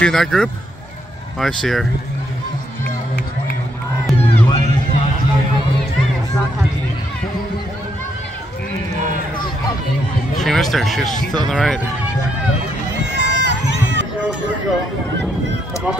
She in that group? Oh, I see her. She missed her. She's still on the right.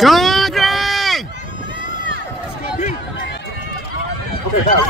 Go, Audrey! Okay, now,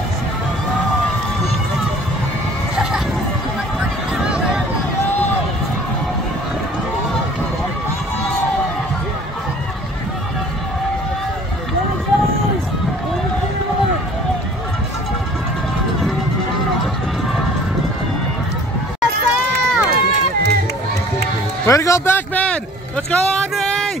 Way to go, Beckman! Let's go, Audrey!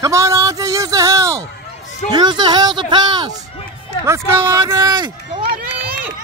Come on, Audrey, use the hill! Use the hill to pass! Let's go, Audrey! Go, Audrey!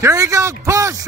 Here you go, push,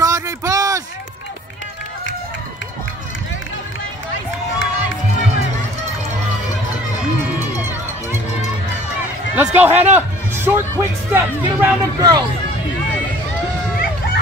Let's go, Hannah. Short, quick steps. Get around them girls.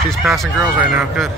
She's passing girls right now, good.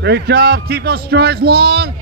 Great job, keep those strides long.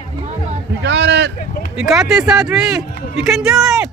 You got it. You got this, Audrey! You can do it!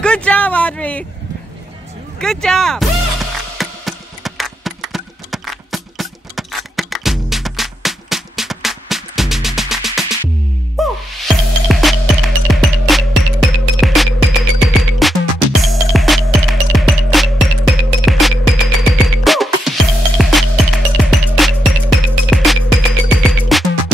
Good job, Audrey! Good job!